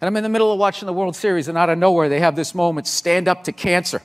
And I'm in the middle of watching the World Series, and out of nowhere, they have this moment stand up to cancer.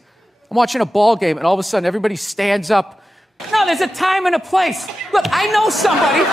I'm watching a ball game, and all of a sudden, everybody stands up. No, there's a time and a place. Look, I know somebody.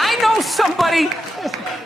I know somebody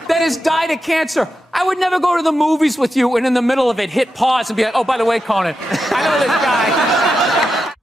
that has died of cancer. I would never go to the movies with you and in the middle of it hit pause and be like, oh, by the way, Conan, I know this guy.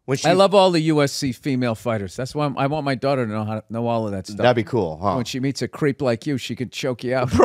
Which I love all the UFC female fighters. That's why I'm- I want my daughter to know how to know all of that stuff. That'd be cool, huh? When she meets a creep like you, she could choke you out.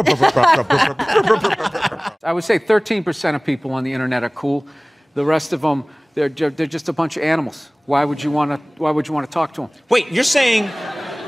I would say 13% of people on the internet are cool. The rest of them, they're, they're just a bunch of animals. Why would you want to? Why would you want to talk to them? Wait, you're saying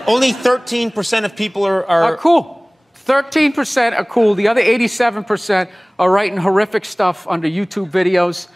only 13% of people are, are, Are cool. 13% are cool. The other 87% are writing horrific stuff under YouTube videos.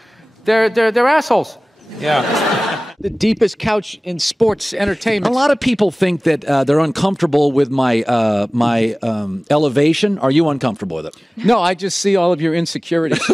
They're, they're, they're assholes. Yeah. The deepest couch in sports entertainment. A lot of people think that uh, they're uncomfortable with my uh, my um, elevation. Are you uncomfortable with it? No, I just see all of your insecurities.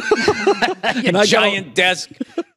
And I giant desk.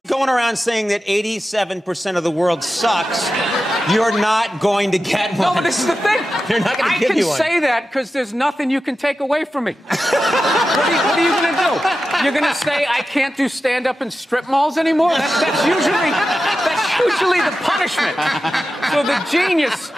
Going around saying that 87% of the world sucks, you're not going to get one. No, but this is the thing. They're not gonna I give can you one. say that because there's nothing you can take away from me. what are you, what are you going to do? You're going to say I can't do stand up in strip malls anymore? That's, that's usually that's usually the punishment. So the genius.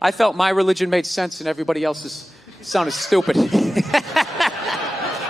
I felt my religion made sense and everybody else's sounded stupid.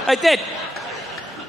I did.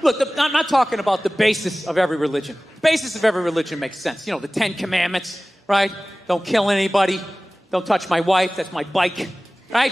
Look, the, I'm not talking about the basis of every religion. The basis of every religion makes sense. You know, the Ten Commandments, right? Don't kill anybody. Don't touch my wife. That's my bike, right?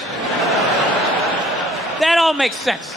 that all makes sense.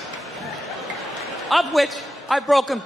Of which I've broken,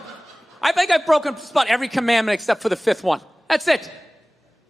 I think I've broken about every commandment except for the fifth one. That's it.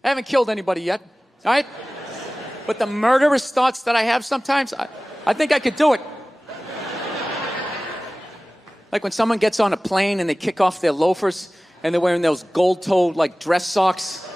I haven't killed anybody yet, right? But the murderous thoughts that I have sometimes, I, I think I could do it. Like when someone gets on a plane and they kick off their loafers and they're wearing those gold-toed like dress socks.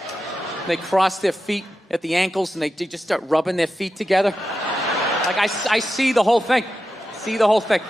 They cross their feet at the ankles and they, they just start rubbing their feet together. Like I, I see the whole thing. See the whole thing.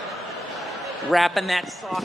Wrapping that sock.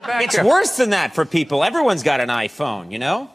Back It's here. worse than that for people. Everyone's got an iPhone, you know?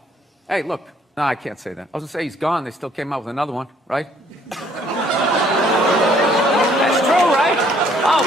Hey, look. No, I can't say that. I was gonna say he's gone. They still came out with another one, right? That's true, right? Oh,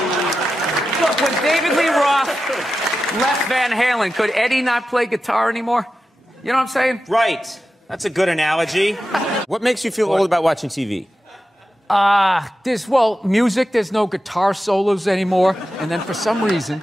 look. When David Lee Roth left Van Halen, could Eddie not play guitar anymore? You know what I'm saying? Right. That's a good analogy. What makes you feel old about watching TV? Uh, there's, well, music, there's no guitar solos anymore. And then for some reason,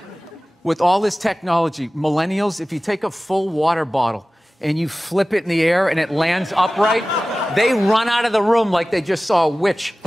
with all this technology, millennials, if you take a full water bottle and you flip it in the air and it lands upright, they run out of the room like they just saw a witch.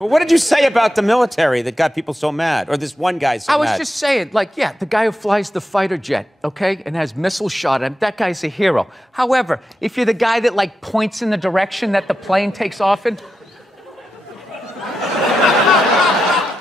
Well, what did you say about the military that got people so mad? Or this one guy so I was mad? just saying, like, yeah, the guy who flies the fighter jet, okay, and has missile shot at him, that guy's a hero. However, if you're the guy that, like, points in the direction that the plane takes off in,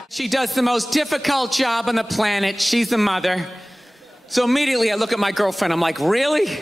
She does the most difficult job on the planet. She's a mother. So immediately I look at my girlfriend. I'm like, really?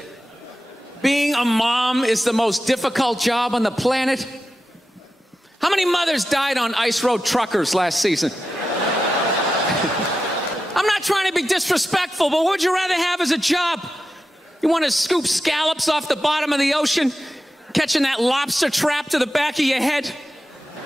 Being a mom is the most difficult job on the planet? How many mothers died on ice road truckers last season? I'm not trying to be disrespectful, but what would you rather have as a job? You want to scoop scallops off the bottom of the ocean, catching that lobster trap to the back of your head?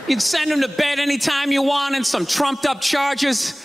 You'd send them to bed anytime you want and some trumped up charges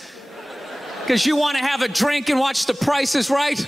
because you want to have a drink and watch The Price is Right.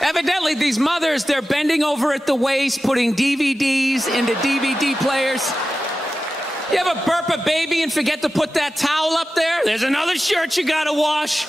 Evidently, these mothers, they're bending over at the waist, putting DVDs into DVD players. You ever burp a baby and forget to put that towel up there? There's another shirt you gotta wash.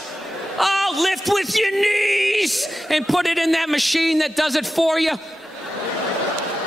Oh, lift with your knees and put it in that machine that does it for you.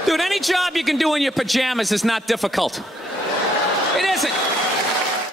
Dude, any job you can do in your pajamas is not difficult. It isn't.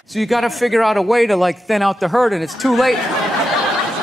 so you got to figure out a way to, like, thin out the herd, and it's too late.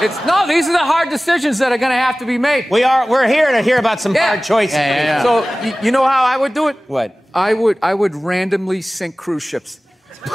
It's, no, these are the hard decisions that are going to have to be made. We are, we're here to hear about some Yeah. hard choices. Yeah. So y- you know how I would do it? What? I would I would randomly sink cruise ships.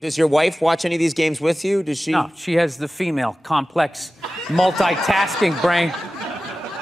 Does your wife watch any of these games with you? Does she? No, she has the female complex multitasking brain.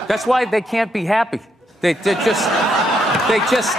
That's why they can't be happy. They they just they just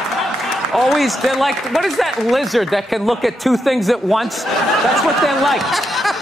always they're like what is that lizard that can look at two things at once? That's what they're like.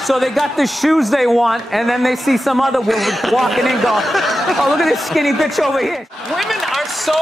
So they got the shoes they want, and then they see some other woman walking in going, oh, look at this skinny bitch over here. Women are so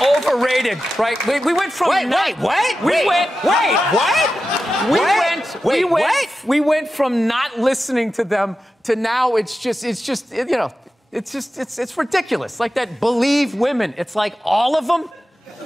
overrated, right? We, we went from Wait, wait, what? We Wait, went. wait, what? We went. Wait, we went. what? We went from not listening to them to now. It's just. It's just. You know. It's just. It's. It's ridiculous. Like that. Believe women. It's like all of them.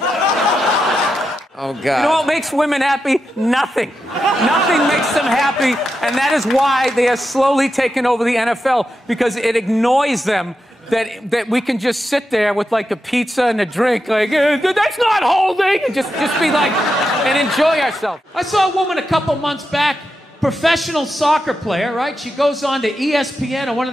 Oh, God. You know what makes women happy? Nothing. Nothing makes them happy, and that is why they are slowly taking over the NFL because it annoys them that that we can just sit there with like a pizza and a drink, like "Eh, that's not holding, and just just be like and enjoy ourselves. I saw a woman a couple months back, professional soccer player, right? She goes on to ESPN or one of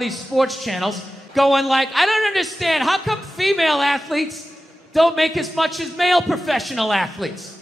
these sports channels, going like, I don't understand. How come female athletes don't make as much as male professional athletes?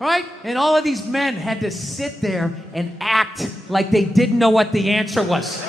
Right? And all of these men had to sit there and act like they didn't know what the answer was.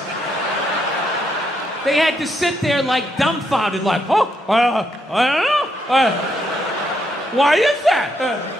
They had to sit there like dumbfounded, like, oh, uh, I don't know. Uh, why is that? Uh,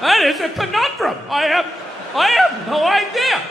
that is a conundrum. I have, I have no idea.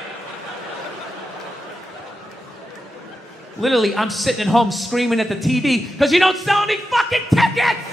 Literally, I'm sitting at home screaming at the TV because you don't sell any fucking tickets.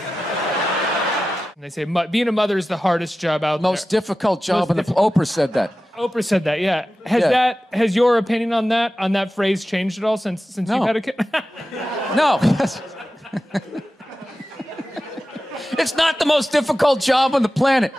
And they say being a mother is the hardest job out there. Most there. difficult job, Most and the. Oprah said that. Oprah said that. Yeah. Has Yeah. that has your opinion on that on that phrase changed at all since since No. you've had a kid? No. it's not the most difficult job on the planet.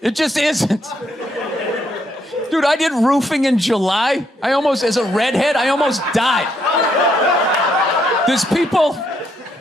It just isn't. Dude, I did roofing in July. I almost, as a redhead, I almost died. There's people,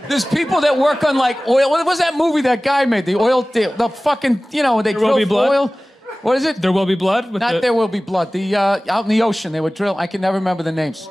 there's people that work on like oil. What was that movie that guy made? The oil, the, the fucking, you know, they There drill Will Be Blood? oil. What is it? there will be blood with Not the There Will Be Blood. The uh, out in the ocean, they would drill. I can never remember the names.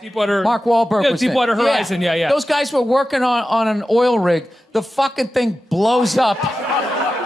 Deepwater. Mark Wahlberg Yeah, was in. Deepwater Horizon. Yeah, yeah. Those guys were working on, on an oil rig. The fucking thing blows up.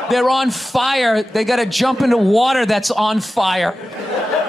They're on fire. They got to jump into water that's on fire.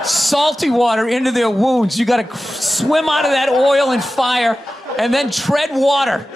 Salty water into their wounds. You got to swim out of that oil and fire and then tread water,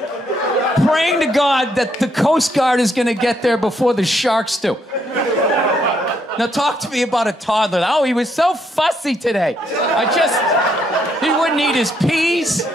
praying to God that the Coast Guard is going to get there before the sharks do. Now, talk to me about a toddler. Oh, he was so fussy today. I just, he wouldn't eat his peas.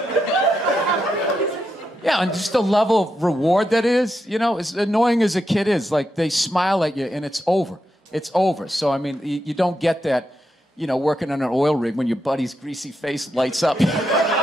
Yeah, and just the level of reward that is, you know, as annoying as a kid is, like they smile at you and it's over. It's over. So, I mean, you, you don't get that, you know, working on an oil rig when your buddy's greasy face lights up.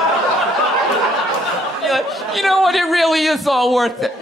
You know what? It really is all worth it.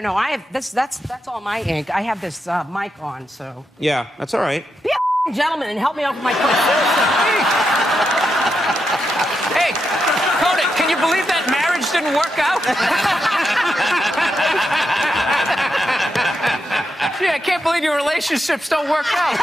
No, no, I have this. That's that's all my ink. I have this uh, mic on, so Yeah, that's all right. be a gentleman and help me out with my point. Hey, Kodak, can you believe that marriage didn't work out? Gee, I can't believe your relationships don't work out.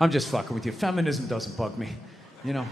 I'm just fucking with you. Feminism doesn't bug me. You know,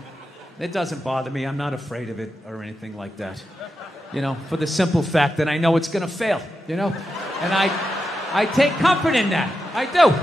it doesn't bother me. I'm not afraid of it or anything like that. You know, for the simple fact that I know it's gonna fail. You know, and I, I take comfort in that. I do.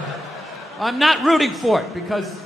I'm not rooting for it because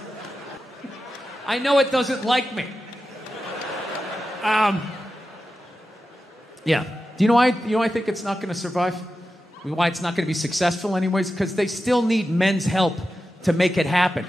I know it doesn't like me. Um. Yeah. Do you know why? You know I think it's not going to survive? Why it's not going to be successful, anyways? Because they still need men's help to make it happen.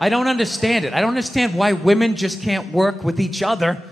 I don't understand it. I don't understand why women just can't work with each other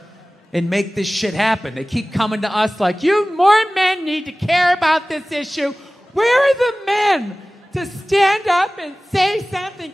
and make this shit happen. They keep coming to us like, you more men need to care about this issue. Where are the men to stand up and say something?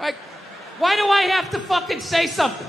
Like, why do I have to fucking say something?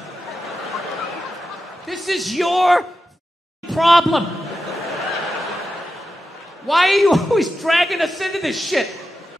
This is your problem. Why are you always dragging us into this shit?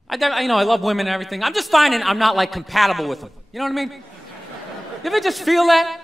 I, you know, I love women and everything. I'm just finding I'm not like compatible with them. You know what I mean? You ever just feel that?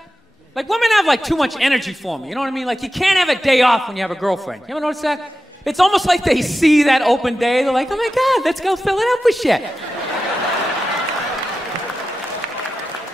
Like women have like too much energy for me. You know what I mean? Like you can't have a day off when you have a girlfriend. You ever notice that? It's almost like they see that open day. They're like, oh my God, let's go fill it up with shit.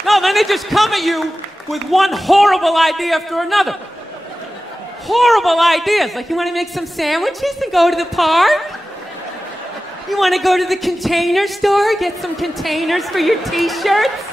No, then they just come at you with one horrible idea after another. Horrible ideas. Like, you want to make some sandwiches and go to the park? You want to go to the container store, get some containers for your t shirts?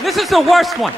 This is the worst one.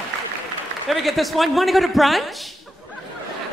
Ever get this one? Want to go to brunch?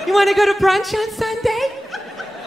You want to go to brunch on Sunday?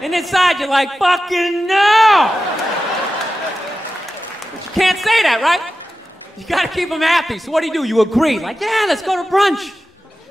And inside you're like, fucking no! But you can't say that, right? You gotta keep them happy. So what do you do? You agree. Like, yeah, let's go to brunch.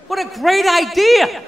What a great idea.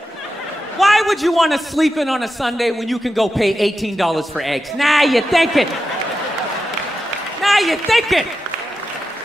Why would you want to sleep in on a Sunday when you can go pay $18 for eggs? Now you're thinking. Now you're thinking.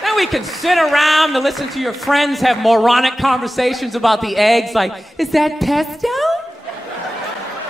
Then we can sit around and listen to your friends have moronic conversations about the eggs, like, is that pesto?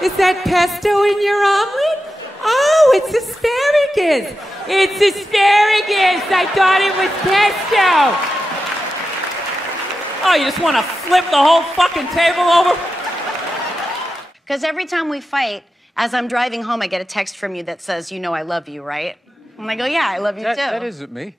Is that pesto in your omelet? Oh, it's asparagus. It's asparagus. I thought it was pesto. Oh, you just want to flip the whole fucking table over? Because every time we fight, as I'm driving home, I get a text from you that says, You know I love you, right? And I go, Yeah, I love you That, too. that isn't me.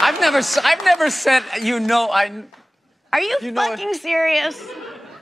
I've never, I've never said, you know I. Are you, You fucking serious?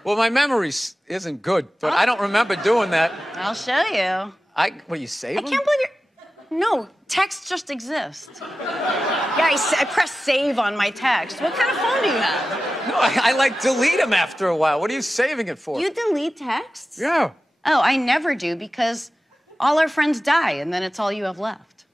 Well, my memory isn't good, but I don't remember doing that. I'll show you. I, what you save I them? can't believe you're. No, text just exists. Yeah, I, I press save on my text. What kind of phone do you have? No, I, I like delete them after a while. What are you saving it for? You delete texts? yeah. Oh, I never do because all our friends die and then it's all you have left.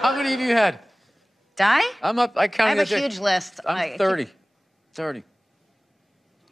How many of you had? Die? I'm up. I I counted. have a day. huge list. I I'm keep- 30. 30.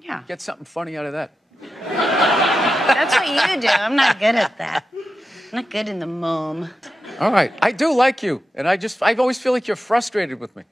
Yeah. Get something funny out of that. That's what you do. I'm not good at that. I'm not good in the mom. All right. I do like you, and I just, I always feel like you're frustrated with me.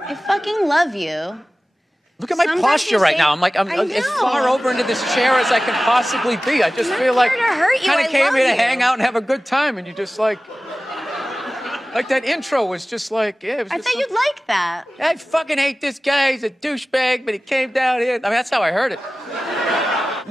I fucking love you. Look at my Sometimes posture right say- now. I'm like, I'm as far over into this chair as I can possibly be. I just I'm feel like here to hurt you. kind of came love here to you. hang out and have a good time, and you just like, like that intro was just like, yeah. It was I thought some- you'd like that. I fucking hate this guy. He's a douchebag, but he came down here. I mean, that's how I heard it.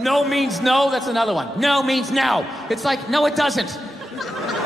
No means no, that's another one. No means no. It's like, no, it doesn't.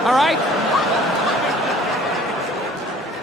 All right?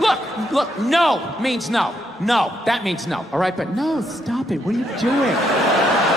Look, look, no means no. No, that means no. All right, but no, stop it. What are you doing?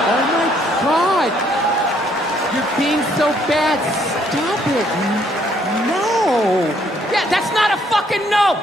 Oh my God. You're being so bad. Stop it. No. Yeah, that's not a fucking no.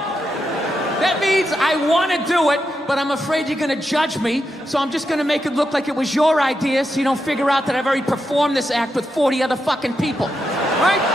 That means I want to do it, but I'm afraid you're going to judge me, so I'm just going to make it look like it was your idea so you don't figure out that I've already performed this act with 40 other fucking people. Right?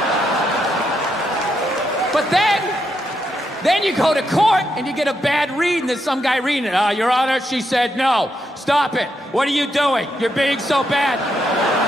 But then, then you go to court and you get a bad read, and there's some guy reading it. Uh, Your Honor, she said no. Stop it. What are you doing? You're being so bad.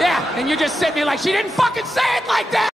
Yeah, and you're just sitting there like, she didn't fucking say it like that!